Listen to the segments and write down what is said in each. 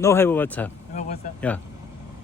No have WhatsApp. Oh, what's up? Yeah.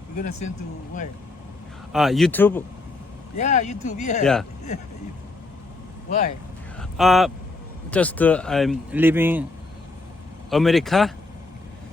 You're gonna send to where? Ah, YouTube. Yeah, YouTube. Yeah. Yeah. Why? Uh, just uh, I'm living America.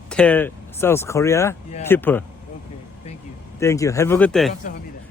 Tell South Korea Yeah. people. Okay. Thank you. Thank you. Have a good day. 감사합니다.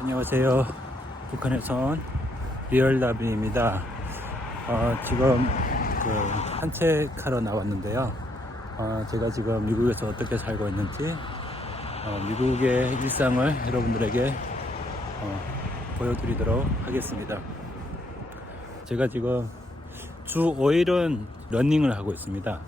안녕하세요. 북한에서 온 리얼나비입니다. 어, 지금 그 산책하러 나왔는데요. 어, 제가 지금 미국에서 어떻게 살고 있는지 어, 미국의 일상을 여러분들에게 어, 보여드리도록 하겠습니다. 제가 지금 주 5일은 러닝을 하고 있습니다.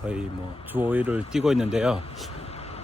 거의 뭐 주 5일을 뛰고 있는데요.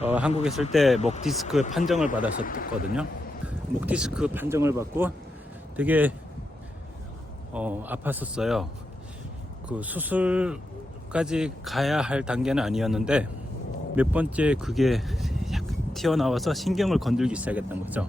어, 한국에 있을 때 목 디스크 판정을 받았었거든요. 목 디스크 판정을 받고 되게 어, 아팠었어요. 그 수술까지 가야 할 단계는 아니었는데 몇 번째 그게 튀어나와서 신경을 건들기 시작했던 거죠.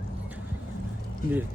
근데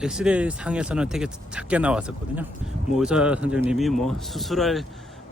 엑스레이 상에서는 되게 작게 나왔었거든요. 뭐 의사 선생님이 뭐 수술할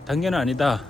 단계는 아니다.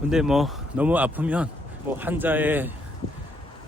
근데 뭐 너무 아프면 뭐 환자의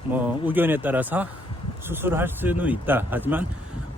뭐 의견에 따라서 수술을 할 수는 있다. 하지만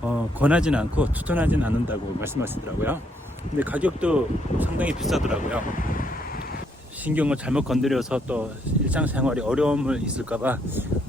어, 권하진 않고 추천하진 않는다고 말씀하시더라고요. 근데 가격도 상당히 비싸더라고요. 신경을 잘못 건드려서 또 일상생활에 어려움을 있을까봐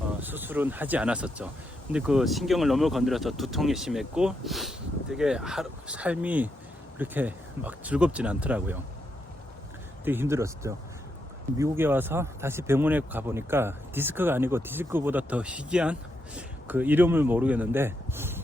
어, 수술은 하지 않았었죠. 근데 그 신경을 너무 건드려서 두통이 심했고 되게 하루, 삶이 그렇게 막 즐겁진 않더라고요. 되게 힘들었었죠. 미국에 와서 다시 병원에 가보니까 디스크가 아니고 디스크보다 더 희귀한 그 이름을 모르겠는데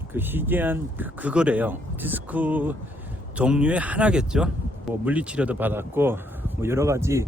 그 희귀한 그, 그거래요. 디스크 종류의 하나겠죠. 뭐 물리치료도 받았고 뭐 여러 가지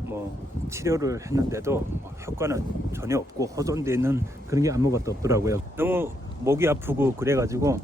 뭐 치료를 했는데도 뭐 효과는 전혀 없고 호전되어 있는 그런 게 아무것도 없더라고요. 너무 목이 아프고 그래가지고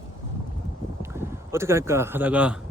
어떻게 할까 하다가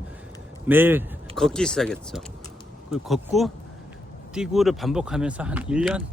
매일 걷기 시작했죠. 그 걷고 뛰고를 반복하면서 한 1년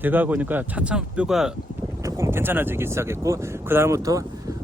돼가고 있으니까 차창뼈가 조금 괜찮아지기 시작했고 그 다음부터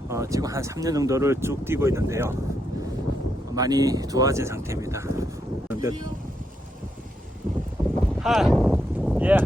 어, 지금 한 3년 정도를 쭉 뛰고 있는데요 많이 좋아진 상태입니다. 근데 Hi. Yeah.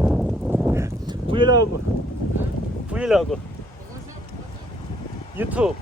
Vlog. Vlog. YouTube.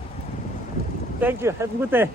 Thank you. Have a good day.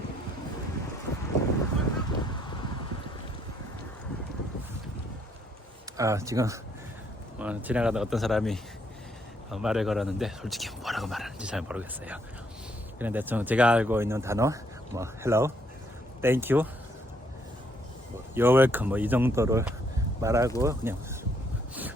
아 지금 어, 지나가다 어떤 사람이 어, 말을 걸었는데 솔직히 뭐라고 말하는지 잘 모르겠어요. 그냥 대충 제가 알고 있는 단어 뭐 hello, thank you, 뭐, you're welcome 뭐 이 정도를 말하고 그냥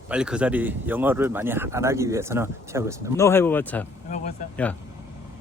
빨리 그 자리 영어를 많이 하- 안 하기 위해서는 피하고 있습니다. No have WhatsApp. Oh, what's up? Yeah.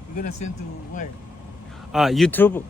You're gonna send to where? 아 YouTube.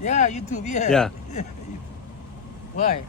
Yeah, YouTube. Yeah. Yeah. Why?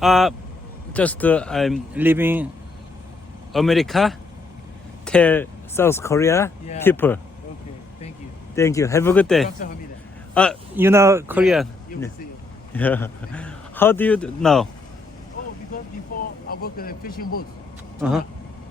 아 just uh, I'm living America. Tell South Korea Yeah. people. Okay. Thank you. Thank you. Have a good day. 감사합니다. Uh, you know Korean. You will see. Yeah. How do you know? Oh, because before I work in a fishing boat. Uh huh.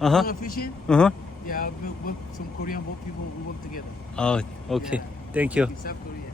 Uh Uh-huh. huh. fishing? Uh huh. Yeah, I work, work some Korean boat people. We work together. Oh, okay. Yeah. Thank you. In South Korea.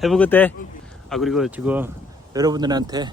Have a good day. Okay. 아 그리고 지금 여러분들한테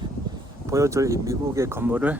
보여줄 이 미국의 건물을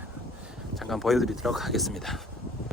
잠깐 보여드리도록 하겠습니다.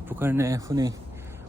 북한에 흔히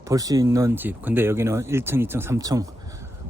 볼 수 있는 집. 근데 여기는 1층, 2층, 3층.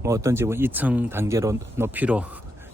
뭐 어떤 집은 2층 단계로 높이로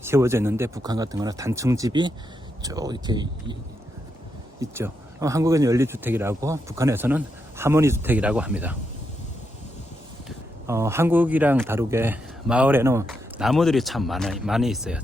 세워져 있는데 북한 같은 거는 단층 집이 쭉 이렇게 이- 있죠. 어, 한국에는 연립주택이라고 북한에서는 하모니 주택이라고 합니다. 어, 한국이랑 다르게 마을에는 나무들이 참 많이, 많이 있어요.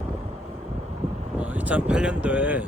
어, 2008년도에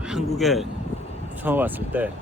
한국에 처음 왔을 때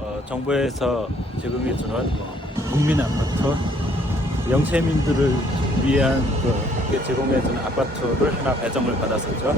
어, 정부에서 제공해 주는 뭐 국민 아파트 영세민들을 위한 그 제공해 주는 아파트를 하나 배정을 받았었죠.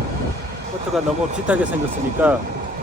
아파트가 너무 비슷하게 생겼으니까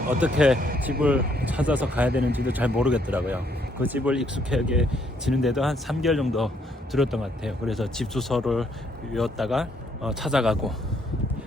어떻게 집을 찾아서 가야 되는지도 잘 모르겠더라고요. 그 집을 익숙하게 지는데도 한 3개월 정도 들었던 것 같아요. 그래서 집 주소를 외웠다가 어, 찾아가고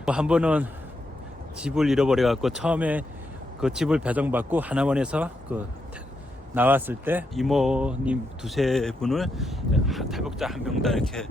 한 번은 집을 잃어버려 갖고 처음에 그 집을 배정받고 하나원에서 그 나왔을 때 이모님 두세 분을 탈북자 한 명당 이렇게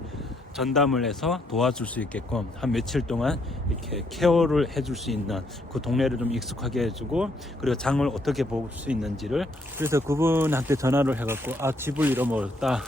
전담을 해서 도와줄 수 있게끔 한 며칠 동안 이렇게 케어를 해줄 수 있는 그 동네를 좀 익숙하게 해주고 그리고 장을 어떻게 볼 수 있는지를 그래서 그분한테 전화를 해갖고 아 집을 잃어버렸다.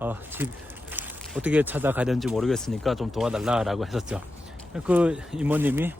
어, 집 어떻게 찾아가야 되는지 모르겠으니까 좀 도와달라 라고 했었죠. 그 이모님이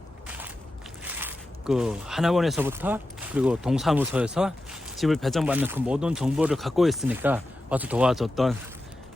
그 하나원에서부터 그리고 동사무소에서 집을 배정받는 그 모든 정보를 갖고 있으니까 와서 도와줬던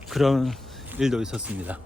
그런 일도 있었습니다.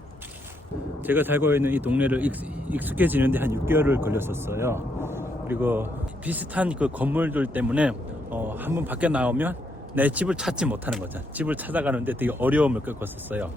제가 살고 있는 이 동네를 익, 익숙해지는데 한 6개월을 걸렸었어요. 그리고 비슷한 그 건물들 때문에 어, 한번 밖에 나오면 내 집을 찾지 못하는 거죠. 집을 찾아가는데 되게 어려움을 겪었었어요.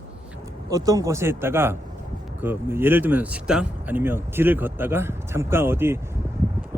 어떤 곳에 있다가 그 예를 들면 식당 아니면 길을 걷다가 잠깐 어디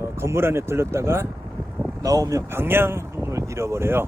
어, 건물 안에 들렀다가 나오면 방향을 잃어버려요.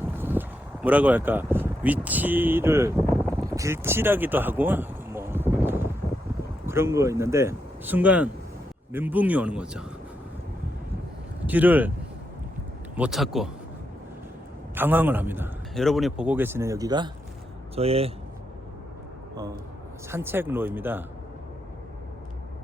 뭐라고 할까 위치를 길치라기도 하고 뭐 그런 거 있는데 순간 멘붕이 오는 거죠. 길을 못 찾고 방황을 합니다. 여러분이 보고 계시는 여기가 저의 어, 산책로입니다.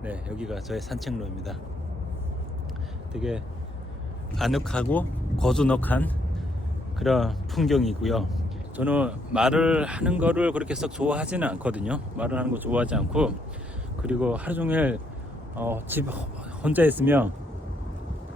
네, 여기가 저의 산책로입니다. 되게 아늑하고 고즈넉한 그런 풍경이고요. 저는 말을 하는 거를 그렇게 썩 좋아하지는 않거든요. 말을 하는 거 좋아하지 않고 그리고 하루 종일 어, 집 혼자 있으면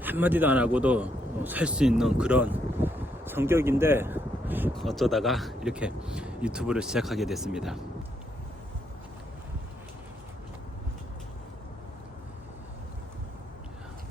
한마디도 안 하고도 살 수 있는 그런 성격인데 어쩌다가 이렇게 유튜브를 시작하게 됐습니다.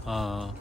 아,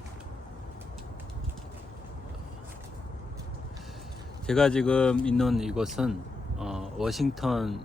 제가 지금 있는 이곳은 어, 워싱턴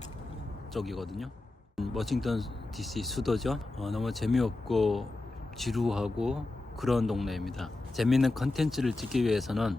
쪽이거든요. 워싱턴 DC 수도죠. 어, 너무 재미없고 지루하고 그런 동네입니다. 재미있는 컨텐츠를 찍기 위해서는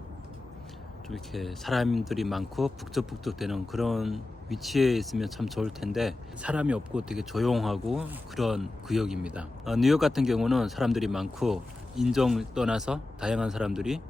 좀 이렇게 사람들이 많고 북적북적 되는 그런 위치에 있으면 참 좋을 텐데 사람이 없고 되게 조용하고 그런 구역입니다. 어, 뉴욕 같은 경우는 사람들이 많고 인종을 떠나서 다양한 사람들이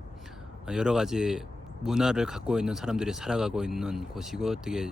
어, 여러 가지 문화를 갖고 있는 사람들이 살아가고 있는 곳이고 되게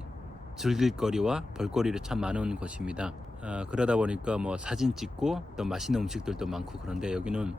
즐길 거리와 볼거리를 참 많은 곳입니다. 어, 그러다 보니까 뭐 사진 찍고 또 맛있는 음식들도 많고 그런데 여기는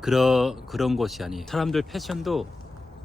그러, 그런 곳이 아니 사람들 패션도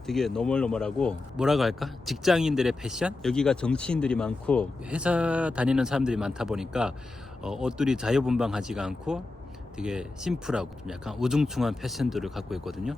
되게 노멀노멀하고 뭐라고 할까? 직장인들의 패션? 여기가 정치인들이 많고 회사 다니는 사람들이 많다 보니까 어, 옷들이 자유분방하지가 않고 되게 심플하고 좀 약간 우중충한 패션들을 갖고 있거든요.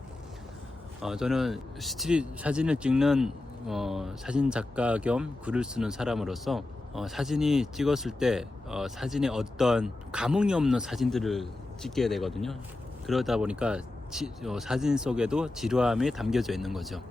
어, 저는 스트릿 사진을 찍는 어, 사진 작가 겸 글을 쓰는 사람으로서 어, 사진이 찍었을 때 어, 사진에 어떤 감흥이 없는 사진들을 찍게 되거든요. 그러다 보니까 지- 어, 사진 속에도 지루함이 담겨져 있는 거죠.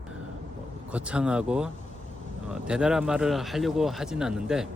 어, 거창하고 어, 대단한 말을 하려고 하진 않는데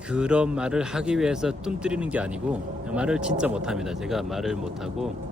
그런 말을 하기 위해서 뜸들이는 게 아니고 말을 진짜 못합니다. 제가 말을 못하고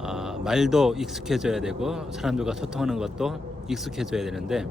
아, 말도 익숙해져야 되고 사람들과 소통하는 것도 익숙해져야 되는데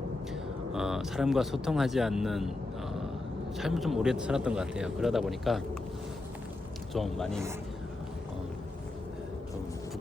어, 사람과 소통하지 않는 어, 삶을 좀 오래 살았던 것 같아요. 그러다 보니까 좀 많이 어, 좀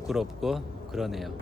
부끄럽고 그러네요.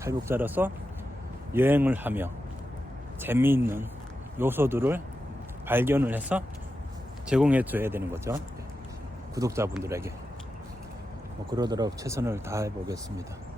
탈북자로서 여행을 하며 재미있는 요소들을 발견을 해서 제공해 줘야 되는 거죠. 구독자분들에게. 뭐 그러도록 최선을 다해 보겠습니다.